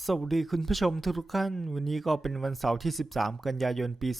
สวัสดีคุณผู้ชมทุกท่าน วันนี้ก็เป็นวันเสาร์ที่ 13 กันยายนปี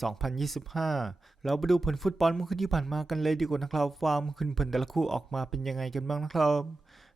2025 เราไปดูผลฟุตบอลเมื่อคืนที่ผ่านมากันเลยดีกว่านะครับว่าเมื่อคืนผลแต่ละคู่ออกมาเป็นยังไงกันบ้างนะครับ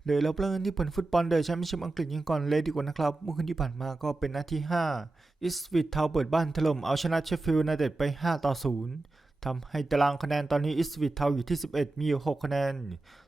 เดี๋ยวเราเริ่มกันที่ผลฟุตบอลเดยแชมเปี้ยนชิพอังกฤษกันก่อนเลยดีกว่านะครับ เมื่อคืนที่ผ่านมาก็เป็นนัดที่5อิสวิตเทาเปิดบ้านถล่มเอาชนะเชฟฟิลด์ยูไนเต็ดไป 5 ต่อ 0ทำให้ตารางคะแนนตอนนี้อิสวิตเทาอยู่ที่ 11 มีอยู่6คะแนน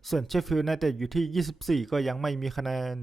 ส่วนเชฟฟิลด์ยูไนเต็ดอยู่ที่ 24 ก็ยังไม่มีคะแนน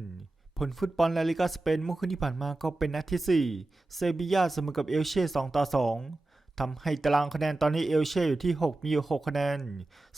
ผลฟุตบอลลาลิกาสเปนเมื่อคืนที่ผ่านมาก็เป็นนัดที่ 4 เซบียาเสมอกับเอลเช่2ต่อ 2 ทำให้ตารางคะแนนตอนนี้เอลเช่อยู่ที่ 6 มีอยู่ 6 คะแนน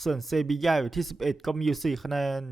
ส่วนเซบียาอยู่ที่ 11 ก็มีอยู่ 4 คะแนน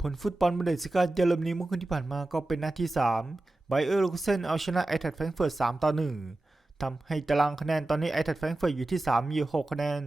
ผลฟุตบอลบุนเดสกาเยอรมนีเมื่อคืนที่ผ่านมาก็เป็นนัดที่ 3 ไบเออร์ลูกเซนเอาชนะไอแทดแฟรงเฟิร์ต3ต่อ 1ทำให้ตารางคะแนนตอนนี้ไอแทดแฟรงเฟิร์ตอยู่ที่ 3 มีอยู่6คะแนน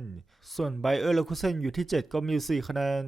ส่วนไบเออร์ลูกเซนอยู่ที่ 7 ก็มีอยู่4คะแนน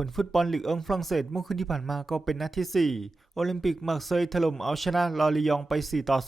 ผลฟุตบอลลีกเอิงฝรั่งเศสเมื่อคืนที่ผ่านมาก็เป็นนัดที่ 4 โอลิมปิกมาร์เซย์ถล่มเอาชนะลอริยองไป 4 ต่อ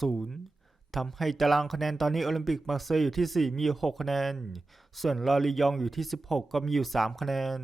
0 ทำให้ตารางคะแนนตอนนี้โอลิมปิกมาร์เซย์อยู่ที่ 4 มี 6 คะแนน ส่วนลอริยองอยู่ที่ 16 ก็มีอยู่ 3 คะแนน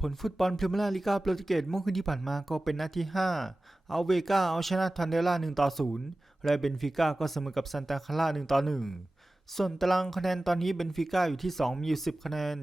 ผลฟุตบอลพรีเมียร์ลีกาโปรตุเกสเมื่อคืนที่ผ่านมาก็เป็นนัดที่ 5 เอาเวกาเอาชนะทันเดล่า 1 ต่อ 0 และเบนฟิก้าก็เสมอกับซันตาคาร่า 1 ต่อ 1 ส่วนตารางคะแนนตอนนี้เบนฟิก้าอยู่ที่ 2 มีอยู่ 10 คะแนน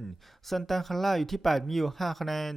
ซันตาคาร่าอยู่ที่ 8 มีอยู่ 5 คะแนน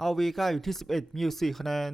อัลเวกาอยู่ที่ 11 มีอยู่ 4 คะแนน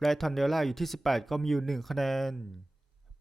และทอนเดล่าอยู่ที่ 18 ก็มีอยู่ 1 คะแนน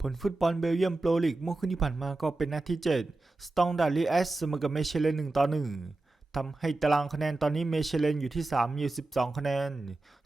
ผลฟุตบอลเบลเยียมโปรลีกเมื่อคืนที่ผ่านมาก็เป็นนัดที่ 7 สตองดาลีเอสเสมอกับเมเชเลน1ต่อ 1ทำให้ตารางคะแนนตอนนี้เมเชเลนอยู่ที่ 3 มีอยู่ 12 คะแนน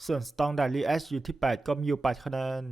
ส่วนสตองดาลีเอสอยู่ที่ 8 ก็มีอยู่ 8 คะแนน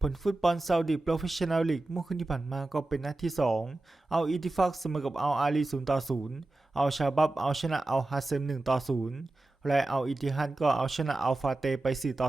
ผลฟุตบอลซาอุดิโปรเฟชชั่นแนลลีกเมื่อคืนที่ผ่านมาก็เป็นนัดที่ 2 เอาอีติฟักเสมอกับเอาอาลี0ต่อ0เอาชาบับเอาชนะเอาฮาเซม1ต่อ0และเอาอิติฮัดก็เอาชนะเอาฟาเตไป 4 ต่อ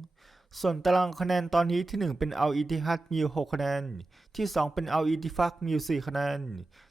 2 ส่วนตารางคะแนนตอนนี้ที่ 1 เป็นเอาอิติฮัดมีอยู่6คะแนน ที่ 2 เป็นเอาอิติฟักมีอยู่4คะแนน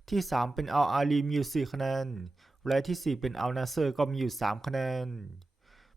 ที่ 3 เป็นเอาอาลีมีอยู่4คะแนน และที่ 4 เป็นเอานาเซอร์ก็มีอยู่ 3 คะแนน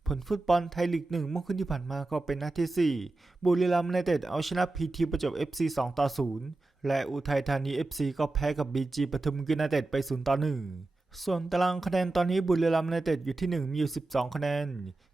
ผลฟุตบอลไทยลีกหนึ่งเมื่อคืนที่ผ่านมาก็เป็นนัดที่ 4 บุรีรัมย์ยูไนเต็ดเอาชนะพีทีประจบ FC 2 ต่อ 0 และอุทัยธานี FC ก็แพ้กับ BG ปทุมยูไนเต็ดไป 0 ต่อ 1 ส่วนตารางคะแนนตอนนี้บุรีรัมย์ยูไนเต็ดอยู่ที่ 1 มีอยู่ 12 คะแนน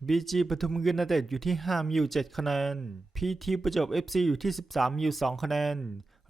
BG ปทุมยูไนเต็ดอยู่ที่ 5 มีอยู่ 7 คะแนน PT ประจบ FC อยู่ที่ 13 มีอยู่ 2 คะแนน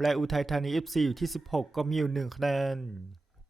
และอุทัยธานี FC อยู่ที่ 16 ก็มีอยู่ 1 คะแนน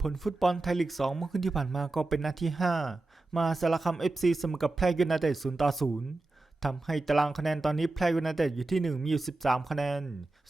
ผลฟุตบอลไทยลีก 2 เมื่อคืนที่ผ่านมาก็เป็นนัดที่ 5 มาสารคาม FC เสมอกับแพร่ยูไนเต็ด0ต่อ0ทำให้ตารางคะแนนตอนนี้แพร่ยูไนเต็ดอยู่ที่ 1 มีอยู่ 13 คะแนน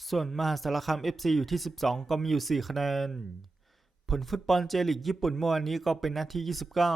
ส่วนมหาสารคาม FC อยู่ที่ 12 ก็มีอยู่ 4 คะแนน ผลฟุตบอลเจลีกญี่ปุ่นเมื่อวานนี้ก็เป็นนัดที่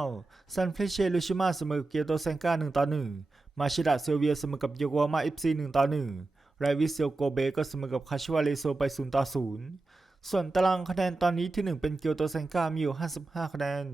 29ซันเฟรเชลูชิมาเสมอกับเกียวโตเซนกา1ต่อ1มาชิดะเซลเวียเสมอกับโยโกฮาม่า FC 1ต่อ1ไรวิเซลโกเบก็เสมอกับคาชิวาเลโซไป0ต่อ0 ส่วนตารางคะแนนตอนนี้ที่ 1 เป็นเกียวโตเซนกามีอยู่ 55 คะแนน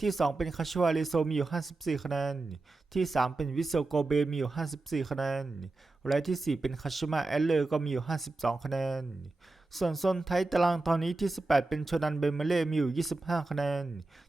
ที่ 2 เป็นคาชิวาเลโซมีอยู่ 54 คะแนน ที่ 3 เป็นวิเซโกเบมีอยู่ 54 คะแนน และที่ 4 เป็นคาชิมาแอลเลอร์ก็มีอยู่ 52 คะแนน ส่วนโซนไทยตารางตอนนี้ที่ 18 เป็นโชนันเบเมเล่มีอยู่ 25 คะแนน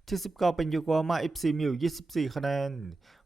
ที่ 19 เป็นโยโกฮาม่า FC มีอยู่ 24 คะแนน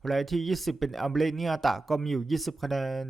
และที่ 20 เป็นอัมเบเลเนียตะก็มีอยู่ 20 คะแนน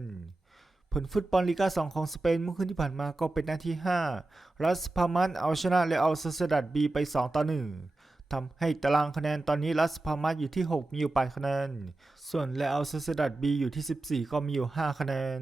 ผลฟุตบอลลีกา 2 ของสเปนเมื่อคืนที่ผ่านมาก็เป็นหน้าที่ 5 รัสพามันเอาชนะและเอาซสดัดบีไป 2 ต่อ 1ทำให้ตารางคะแนนตอนนี้รัสพามันอยู่ที่ 6 มีอยู่8คะแนน ส่วนและเอาซสดัดบีอยู่ที่ 14 ก็มีอยู่ 5 คะแนน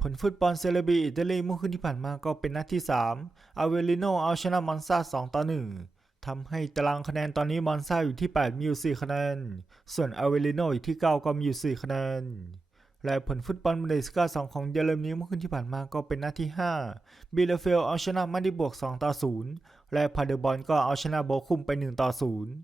ผลฟุตบอลเซเลบีอิตาลีเมื่อคืนที่ผ่านมาก็เป็นนัดที่ 3 อาเวลิโนเอาชนะมอนซา2 ต่อ 1ทำให้ตารางคะแนนตอนนี้มอนซาอยู่ที่ 8 มีอยู่ 4 คะแนน ส่วนอาเวลิโนอยู่ที่ 9 ก็มีอยู่ 4 คะแนน และผลฟุตบอลบุนเดสกา2ของเยอรมนีเมื่อคืนที่ผ่านมาก็เป็นนัดที่ 5บิเลเฟลเอาชนะมาดิบวก 2 ต่อ 0 และพาเดบอลก็เอาชนะโบคุมไป 1 ต่อ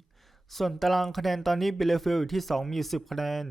0 ส่วนตารางคะแนนตอนนี้บิเลเฟลอยู่ที่ 2 มีอยู่10 คะแนน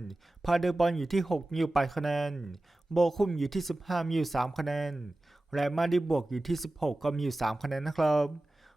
พาเดบอลอยู่ที่ 6 มีอยู่8คะแนน โบคุมอยู่ที่ 15 มีอยู่3คะแนน และมาดิบวกอยู่ที่ 16 ก็มีอยู่3คะแนนนะครับ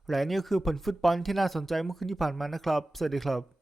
และนี่คือผลฟุตบอลที่น่าสนใจเมื่อคืนที่ผ่านมานะครับ สวัสดีครับ